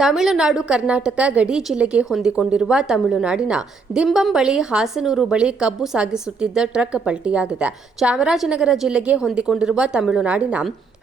ತಮಿಳುನಾಡು ಕರ್ನಾಟಕ ಗಡಿ ಜಿಲ್ಲೆಗೆ ಹೊಂದಿಕೊಂಡಿರುವ ತಮಿಳುನಾಡಿನ ದಿಂಬಂ ಬಳಿ ಹಾಸನೂರು ಬಳಿ ಕಬ್ಬು ಸಾಗಿಸುತ್ತಿದ್ದ ಟ್ರಕ್ ಪಲ್ಟಿಯಾಗಿದೆ. ಚಾಮರಾಜನಗರ ಜಿಲ್ಲೆಗೆ ಹೊಂದಿಕೊಂಡಿರುವ ತಮಿಳುನಾಡಿನ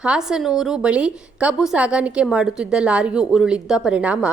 ಹಾಸನೂರು ಬಳಿ ಕಬ್ಬು ಸಾಗಾಣಿಕೆ ಮಾಡುತ್ತಿದ್ದ ಲಾರಿಯು ಉರುಳಿದ್ದ ಪರಿಣಾಮ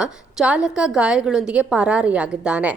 ಚಾಲಕ ಗಾಯಗಳೊಂದಿಗೆ ಪರಾರಿಯಾಗಿದ್ದಾನೆ.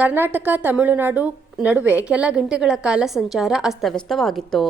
ಕರ್ನಾಟಕ ತಮಿಳುನಾಡು ನಡುವೆ ಕೆಲ ಗಂಟೆಗಳ ಕಾಲ ಸಂಚಾರ ಅಸ್ತವ್ಯಸ್ತವಾಗಿತ್ತು.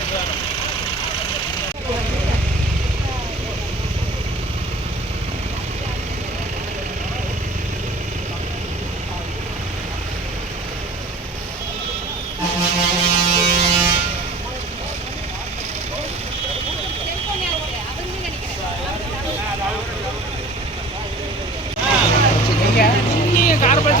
ಏ ರಾಜೇಶ್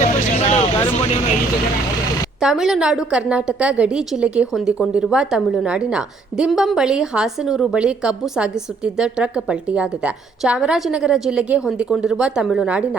ಗರಿ ನಿಮ್ಮ ರಾಜೇಶ್ಗ ತಮಿಳುನಾಡು ಕರ್ನಾಟಕ ಗಡಿ ಜಿಲ್ಲೆಗೆ ಹೊಂದಿಕೊಂಡಿರುವ ತಮಿಳುನಾಡಿನ ದಿಂಬಂ ಬಳಿ ಹಾಸನೂರು ಬಳಿ ಕಬ್ಬು ಸಾಗಿಸುತ್ತಿದ್ದ ಟ್ರಕ್ ಪಲ್ಟಿಯಾಗಿದೆ. ಚಾಮರಾಜನಗರ ಜಿಲ್ಲೆಗೆ ಹೊಂದಿಕೊಂಡಿರುವ ತಮಿಳುನಾಡಿನ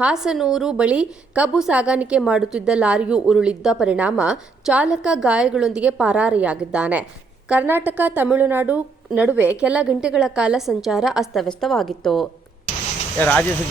ಹಾಸನೂರು ಬಳಿ ಕಬ್ಬು ಸಾಗಾಣಿಕೆ ಮಾಡುತ್ತಿದ್ದ ಲಾರಿಯು ಉರುಳಿದ್ದ ಪರಿಣಾಮ ಚಾಲಕ ಗಾಯಗಳೊಂದಿಗೆ ಪರಾರಿಯಾಗಿದ್ದಾನೆ. ಕರ್ನಾಟಕ ತಮಿಳುನಾಡು ನಡುವೆ ಕೆಲ ಗಂಟೆಗಳ ಕಾಲ ಸಂಚಾರ ಅಸ್ತವ್ಯಸ್ತವಾಗಿತ್ತು. ರಾಜೇಶ್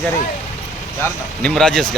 ನಿಮ್ಮ ರಾಜೇಶ್ಗ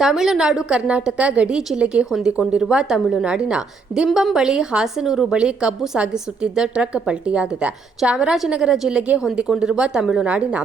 ತಮಿಳುನಾಡು ಕರ್ನಾಟಕ ಗಡಿ ಜಿಲ್ಲೆಗೆ ಹೊಂದಿಕೊಂಡಿರುವ ತಮಿಳುನಾಡಿನ ದಿಂಬಂ ಬಳಿ ಹಾಸನೂರು ಬಳಿ ಕಬ್ಬು ಸಾಗಿಸುತ್ತಿದ್ದ ಟ್ರಕ್ ಪಲ್ಟಿಯಾಗಿದೆ. ಚಾಮರಾಜನಗರ ಜಿಲ್ಲೆಗೆ ಹೊಂದಿಕೊಂಡಿರುವ ತಮಿಳುನಾಡಿನ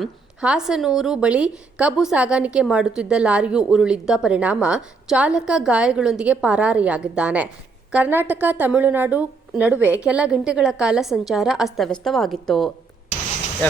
ಹಾಸನೂರು ಬಳಿ ಕಬ್ಬು ಸಾಗಾಣಿಕೆ ಮಾಡುತ್ತಿದ್ದ ಲಾರಿಯು ಉರುಳಿದ್ದ ಪರಿಣಾಮ ಚಾಲಕ ಗಾಯಗಳೊಂದಿಗೆ ಪರಾರಿಯಾಗಿದ್ದಾನೆ. ಕರ್ನಾಟಕ ತಮಿಳುನಾಡು ನಡುವೆ ಕೆಲ ಗಂಟೆಗಳ ಕಾಲ ಸಂಚಾರ ಅಸ್ತವ್ಯಸ್ತವಾಗಿತ್ತು.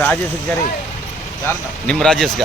ರಾಜೇಶ್ ಗರಿ. ನಿಮ್ಮ ರಾಜೇಶ್ಗ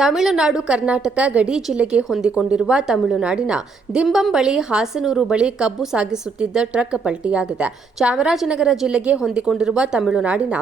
ತಮಿಳುನಾಡು ಕರ್ನಾಟಕ ಗಡಿ ಜಿಲ್ಲೆಗೆ ಹೊಂದಿಕೊಂಡಿರುವ ತಮಿಳುನಾಡಿನ ದಿಂಬಂ ಬಳಿ ಹಾಸನೂರು ಬಳಿ ಕಬ್ಬು ಸಾಗಿಸುತ್ತಿದ್ದ ಟ್ರಕ್ ಪಲ್ಟಿಯಾಗಿದೆ. ಚಾಮರಾಜನಗರ ಜಿಲ್ಲೆಗೆ ಹೊಂದಿಕೊಂಡಿರುವ ತಮಿಳುನಾಡಿನ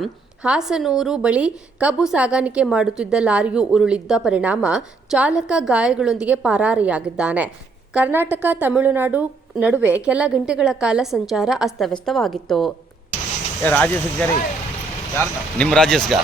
ಹಾಸನೂರು ಬಳಿ ಕಬ್ಬು ಸಾಗಾಣಿಕೆ ಮಾಡುತ್ತಿದ್ದ ಲಾರಿಯು ಉರುಳಿದ್ದ ಪರಿಣಾಮ ಚಾಲಕ ಗಾಯಗಳೊಂದಿಗೆ ಪರಾರಿಯಾಗಿದ್ದಾನೆ. ಕರ್ನಾಟಕ ತಮಿಳುನಾಡು ನಡುವೆ ಕೆಲ ಗಂಟೆಗಳ ಕಾಲ ಸಂಚಾರ ಅಸ್ತವ್ಯಸ್ತವಾಗಿತ್ತು. ನಿಮ್ಮ ರಾಜೇಶ್ಗ